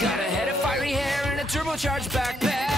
Got a head of fiery hair and a turbocharged backpack.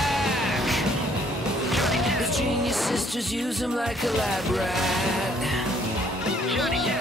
His genius sisters use him like a lab rat.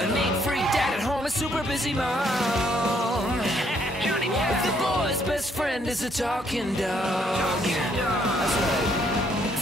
A neat freak dad at home, a super busy mom. The boy's best friend is a talking dog. That's right.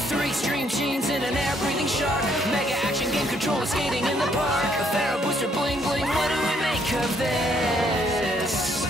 Three string jeans and an air breathing shark. Mega action game controller skating in the park. A Pharaoh booster bling bling. What do we make of this?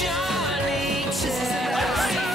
Johnny Test.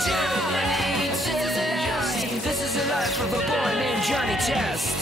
Johnny Test. This is the life of a boy named Johnny Test.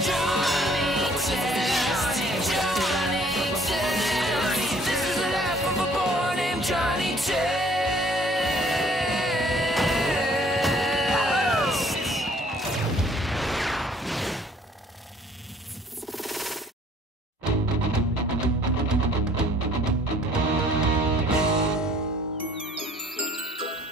Johnny Test.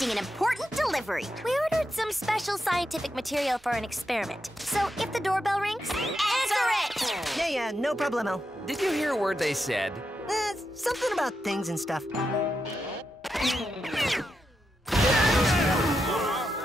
We're expecting an important delivery. We ordered some special scientific material for an experiment. So if the doorbell rings, answer it! Yeah, yeah, no problemo. Did you hear a word they said? Uh, something about things and stuff.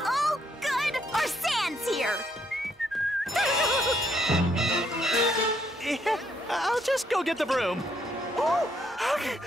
Oh, good! Our sand's here! Yeah, I'll just go get the broom. Oh, okay.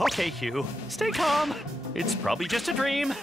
Okay, Hugh, stay calm. It's probably just a dream.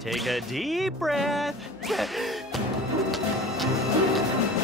Take a deep breath.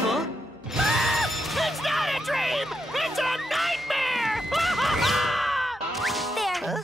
Huh? It's not a dream! It's a nightmare! There.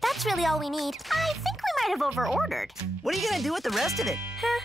That's really all we need. I think we might have overordered. What are you gonna do with the rest of it? Huh?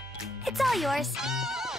It's all yours.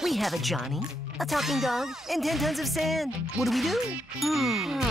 We have a Johnny, a talking dog, and 10 tons of sand. What do we do? Hmm.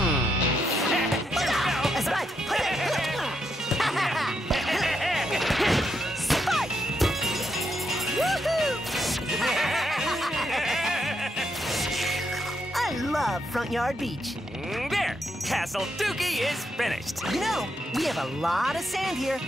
Front Yard Beach. Mm, there! Castle Dukey is finished. You know, we have a lot of sand here.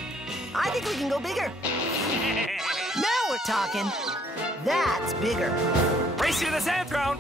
I think we can go bigger. Now we're talking. That's bigger. Race you to the sand throne!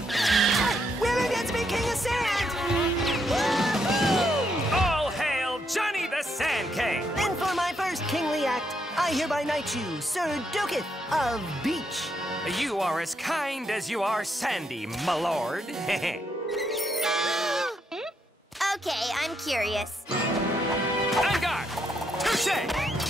Winner gets me king of sand! All hail Johnny the Sand King! And for my first kingly act, I hereby knight you, Sir Doketh of Beach. You are as kind as you are sandy, my lord. Okay, I'm curious. On guard! Touche!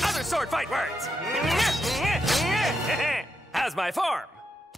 Other sword fight words! How's my form?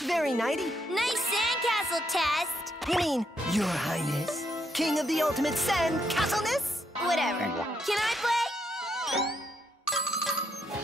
Very knighty. Nice sandcastle test. You mean, Your Highness, King of the Ultimate Sand Castleness? Whatever. Can I play?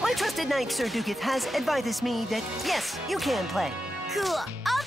My trusted knight, Sir Doketh, has advised me that yes, you can play. Cool.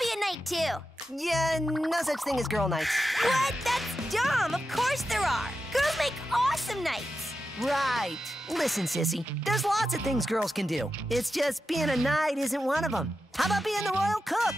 I'll a knight too. Yeah, no such thing as girl knights. What? That's dumb. Of course there are. Girls make awesome knights. Right. Listen, sissy, there's lots of things girls can do. It's just being a knight isn't one of them. How about being the royal cook?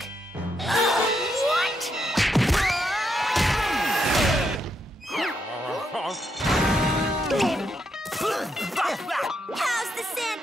what? How's the sand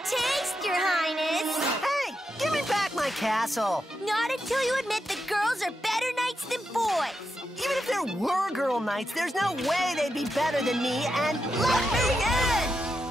castle. Not until you admit that girls are better knights than boys. Even if there were girl knights, there's no way they'd be better than me, and let me in!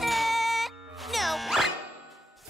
Uh, no.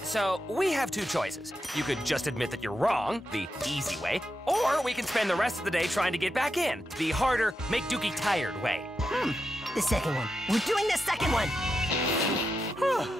So, we have two choices. You could just admit that you're wrong, the easy way, or we can spend the rest of the day trying to get back in, the harder, make Dukey tired way. Hmm, the second one. We're doing the second one.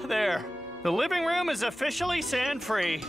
there. The living room is officially sand free.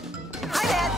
Hi, Dad.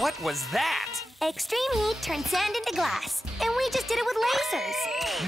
What was that? Extreme heat turns sand into glass, and we just did it with lasers.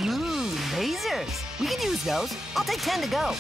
Ooh, lasers. We can use those. I'll take 10 to go.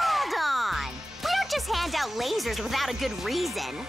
Hold on. We don't just hand out lasers without a good reason.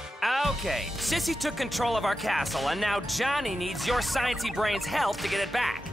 Okay, Sissy took control of our castle, and now Johnny needs your sciencey brain's help to get it back.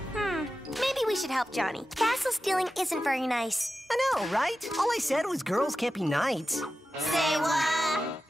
Maybe we should help Johnny. Castle stealing isn't very nice. I know, right? All I said was girls can't be knights. Say what?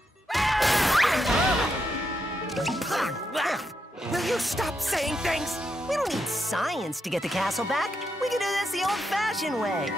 Will you stop saying things? We don't need science to get the castle back. We can do this the old-fashioned way.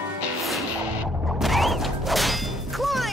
Climb,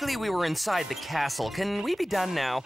Luckily, we were inside the castle. Can we be done now?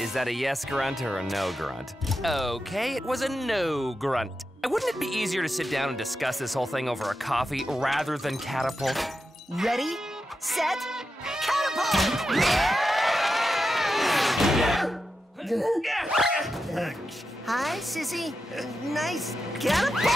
Is that a yes grunt or a no grunt? Okay, it was a no grunt. Wouldn't it be easier to sit down and discuss this whole thing over a coffee rather than catapult? Ready, set, catapult! Hi, sissy. Nice catapult!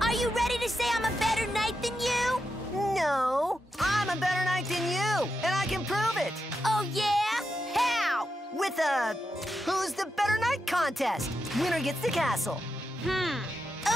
Are you ready to say I'm a I'm a better knight than you, and I can prove it Oh, yeah? How? with a Who's the Better Knight contest. Winner gets the castle. Hmm.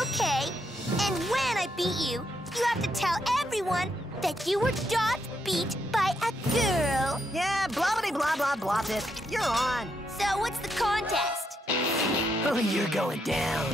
Okay. And when I beat you, you have to tell everyone that you were doth beat by a girl. Yeah, blah blah blah blah blah it. You're on. So what's the contest? Oh, you're going down.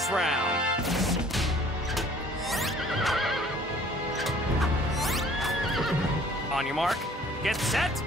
This round. On your mark, get set,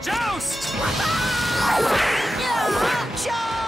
joust! Charge!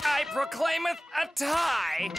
I proclaimeth a tie!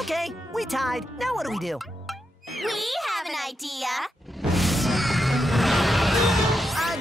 Okay, we tied. Now what do we do? We have an idea.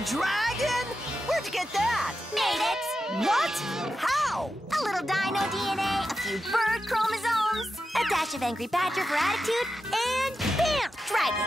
Dragon? Where'd you get that? Made it. What? How? A little dino DNA, a few bird chromosomes, a dash of angry badger for attitude, and bam! Dragon.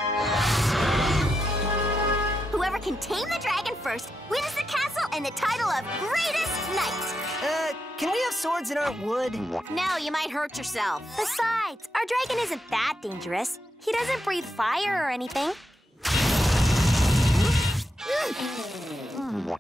Whoever can tame the dragon first wins the castle and the title of greatest knight. Uh, can we have swords in aren't wood? No, you might hurt yourself. Besides, our dragon isn't that dangerous. He doesn't breathe fire or anything.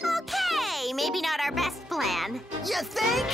Okay, maybe not our best plan. You think?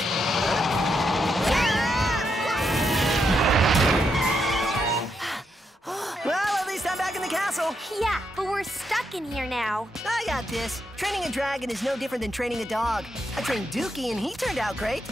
well, at least I'm back in the castle. Yeah, but we're stuck in here now. I got this. Training a dragon is no different than training a dog. I trained Dukey and he turned out great.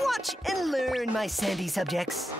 Watch and learn, my sandy subjects.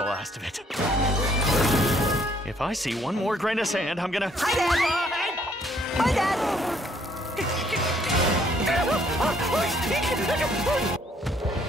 The last of it. If I see one more grain of sand, I'm gonna. Hi, Dad. Hi, Dad.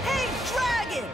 Hey, dragon!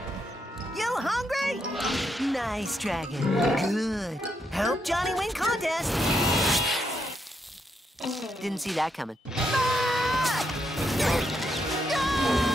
You hungry? Nice, dragon. Good. Help Johnny win contest. Didn't see that coming. Ah! Ah!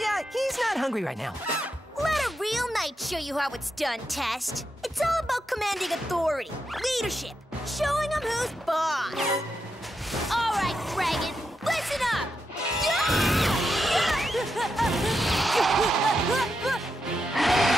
Yeah, he's not hungry right now. A show you how it's done, Test. It's all about commanding authority, leadership, showing them who's boss. All right, dragon, listen up.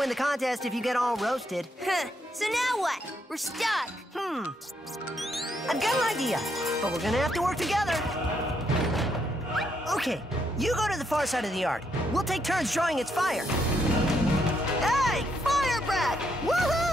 win the contest if you get all roasted. Huh, so now what? We're stuck. Hmm. I've got an idea, but we're gonna have to work together. Okay, you go to the far side of the yard. We'll take turns drawing its fire. Hey, fire breath! Woohoo!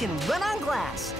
Can run on glass.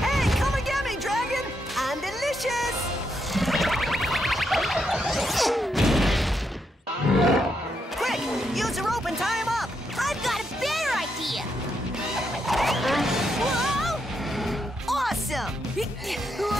Hey, come and get me, dragon! I'm delicious! Quick, use a rope and tie him up! I've got a better idea! Whoa! Awesome! Whoa,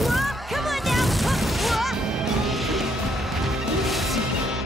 whoa, come on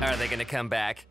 now! Are they gonna come back?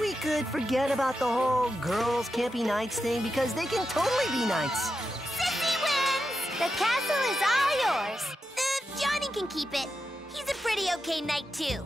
We could forget about the whole girls can't be knights thing because they can totally be knights. Sissy wins! The castle is all yours. Uh, Johnny can keep it. He's a pretty okay knight, too.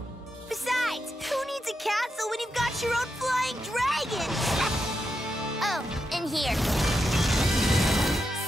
Besides, who needs a castle when you've got your own flying dragon? oh, and here.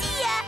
See ya!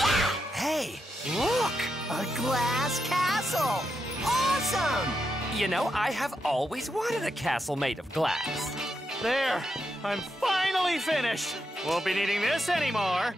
Yeah! Hey, look! A glass castle! Awesome! You know, I have always wanted a castle made of glass. There, I'm finally finished. Won't be needing this anymore.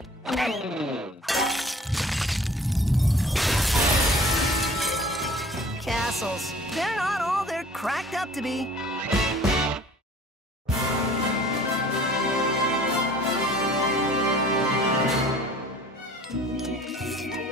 Castles. They're not all they're cracked up to be.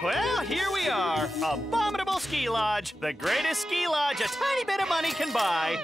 Well, here we are. Abominable Ski Lodge. The greatest ski lodge a tiny bit of money can buy.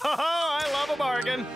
Ho ho, I love a bargain.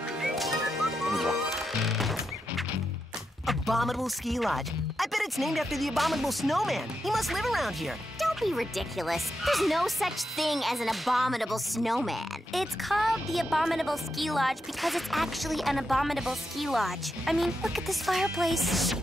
Abominable Ski Lodge. I bet it's named after the Abominable Snowman. He must live around here. Don't be ridiculous. There's no such thing as an abominable snowman. It's called the Abominable Ski Lodge because it's actually an abominable ski lodge. I mean, look at this fireplace.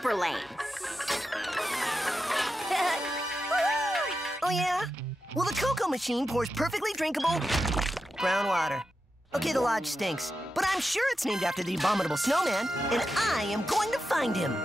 Super lame. Oh, yeah? Well, the cocoa machine pours perfectly drinkable brown water. Okay, the lodge stinks, but I'm sure it's named after the abominable snowman, and I am going to find him.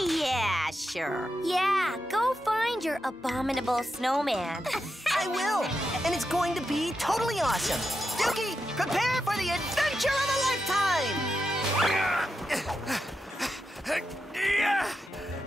yeah, sure. Yeah, go find your abominable snowman. I will, and it's going to be totally awesome. Dukey, prepare for the adventure of a lifetime! Yeah!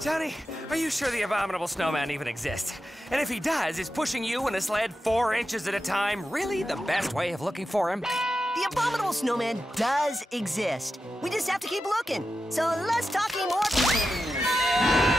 Johnny, are you sure the abominable snowman even exists? And if he does, is pushing you in a sled four inches at a time really the best way of looking for him? The abominable snowman does exist. We just have to keep looking. So let's talk more.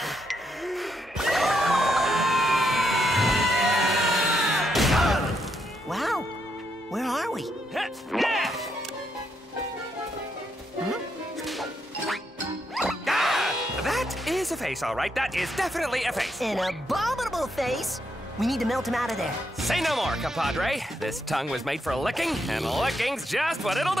Is a face, all right. That is definitely a face. An abominable face. We need to melt him out of there. Say no more, compadre. This tongue was made for licking, and licking's just what it'll do.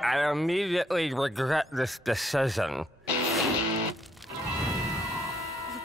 I immediately regret this decision.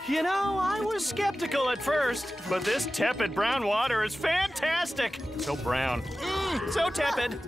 You know, I was skeptical at first, but this tepid brown water is fantastic. So brown. Mmm, so tepid.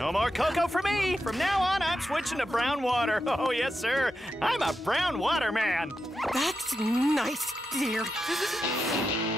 No more cocoa for me. From now on, I'm switching to brown water. Oh, yes, sir. I'm a brown water man. That's nice, dear.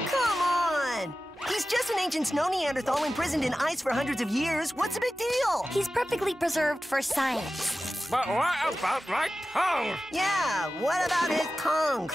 Come on! He's just an ancient snow Neanderthal imprisoned in ice for hundreds of years. What's the big deal? He's perfectly preserved for science. But what about my tongue? Yeah, what about his tongue?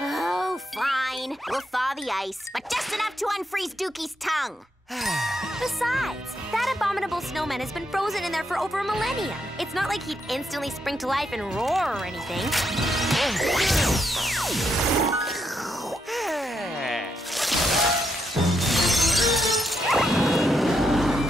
Oh, fine. We'll thaw the ice, but just enough to unfreeze Dukey's tongue. Besides, that abominable snowman has been frozen in there for over a millennium. It's not like he'd instantly spring to life and roar or anything.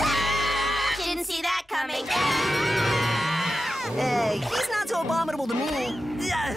Ah! Didn't see that coming. Ah! Hey, he's not so abominable to me. Ah!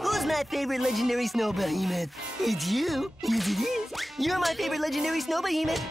Who's my favorite legendary snow behemoth? It's you. Yes, it is. You're my favorite legendary snow behemoth.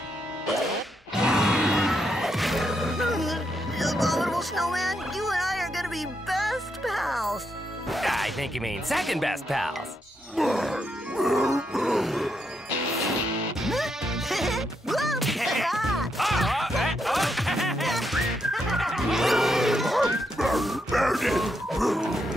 Abominable snowman, you and I are gonna be best pals. I think you mean second best pals.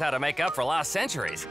knows how to make up for lost centuries.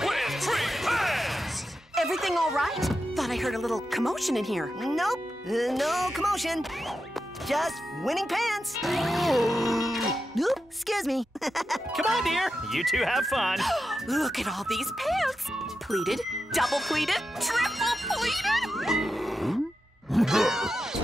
Win free pants! Everything all right? Thought I heard a little commotion in here. Nope, uh, no commotion. Just winning pants. Oop, excuse me. Come on, dear. You two have fun. Look at all these pants. Pleated, double pleated, triple pleated.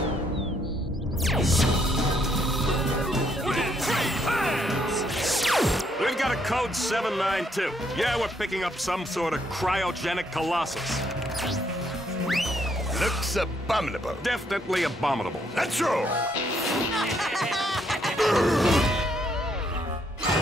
Win free pants! We've got a code 792. Yeah, we're picking up some sort of cryogenic colossus. Looks abominable. Definitely abominable. That's true.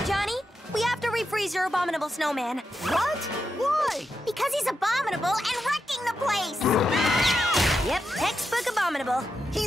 Johnny, we have to refreeze your abominable snowman. what? Why? Because he's abominable and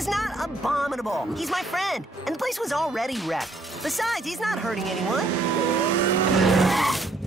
He's not abominable. He's my friend, and the place was already wrecked. Besides, he's not hurting anyone.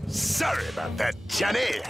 Sorry about that, Johnny.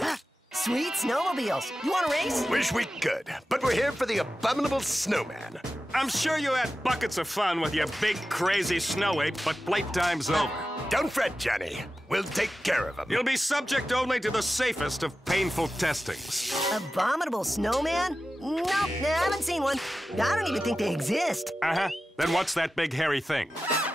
Sweet snowmobiles. You want a race? Wish we could, but we're here for the abominable snowman. I'm sure you had buckets of fun with your big, crazy snow ape, but playtime's over. Don't fret, Johnny. We'll take care of him. You'll be subject only to the safest of painful testings. Abominable snowman? Nope, I haven't seen one. I don't even think they exist. Uh huh. Then what's that big hairy thing?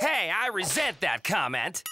Hey, I resent that comment.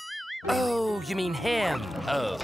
Oh, you mean him? Oh.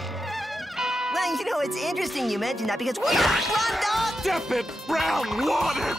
Well, you know, it's interesting you mentioned that because we're run, dog! Tepid brown water!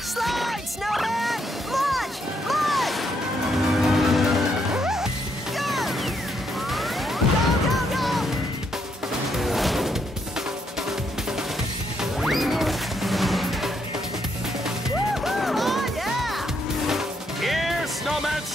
Slide, snowman!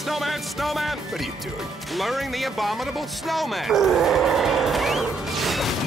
Snowman, snowman! What are you doing? Luring the abominable snowman!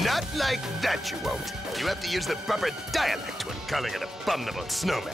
Not like that, you won't. You have to use the proper dialect when calling an abominable snowman.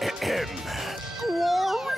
Ahem. Whoa!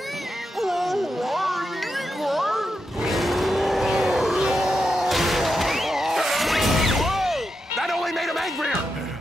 That only made him angrier!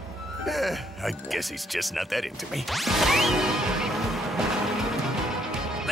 Eh, I guess he's just not that into me.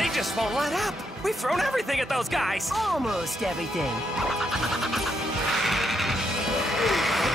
They just won't let up. We've thrown everything at those guys. Almost everything.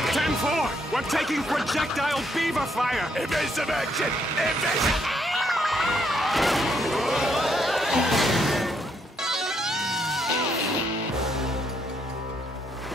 10-4! We're taking projectile beaver fire! Evasive action! Evasive!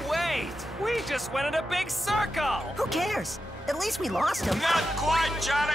Wait, we just went in a big circle. Who cares? At least we lost him. Not quite, Johnny!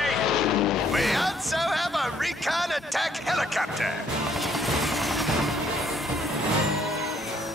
We also have a recon attack helicopter.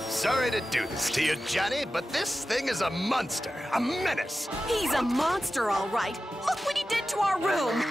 Sorry to do this to you, Johnny, but this thing is a monster, a menace. He's a monster, all right. Look what he did to our room.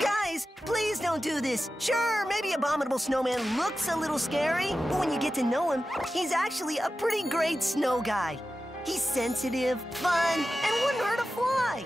Guys, please don't do this. Sure, maybe Abominable Snowman looks a little scary, but when you get to know him, he's actually a pretty great snow guy. He's sensitive, fun, and wouldn't hurt a fly.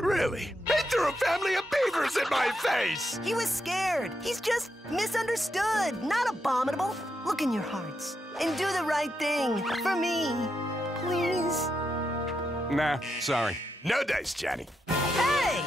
Really? He threw a family of in my face! He was scared. He's just misunderstood, not abominable. Look in your hearts and do the right thing for me. Please. Nah, sorry. No dice, Johnny. Hey!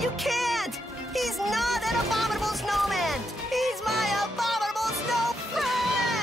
You can't! He's not an abominable snowman! He's my abominable snow friend!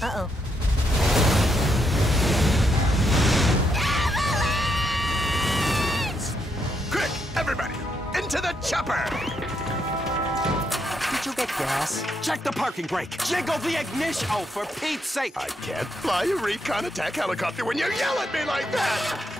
Uh-oh. Into the chopper! Did you get gas? Check the parking brake! Jiggle the ignition! Oh, for Pete's sake! I can't fly a recon attack helicopter when you yell at me like that!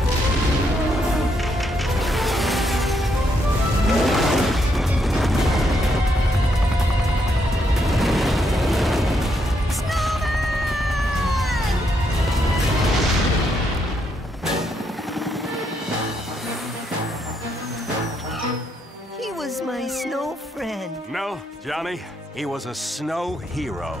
Johnny, he was a snow hero.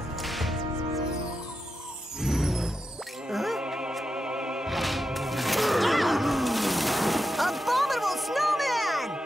Snowman!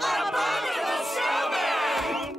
Snowman!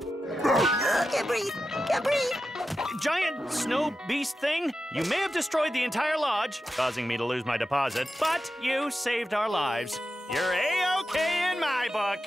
Can breathe! can breathe! Giant snow beast thing, you may have destroyed the entire lodge, causing me to lose my deposit, but you saved our lives. You're A-OK -okay in my book.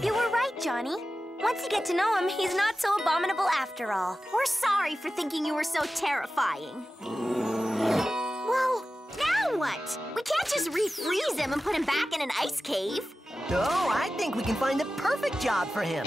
You were right, Johnny. Once you get to know him, he's not so abominable after all. We're sorry for thinking you were so terrifying. Well, now what? We can't just refreeze him and put him back in an ice cave. No, I think we can find the perfect job for him.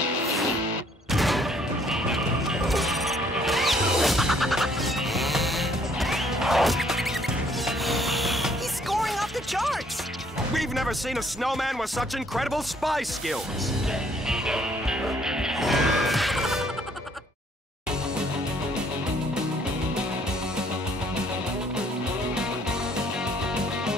He's scoring off the charts. We've never seen a snowman with such incredible spy skills.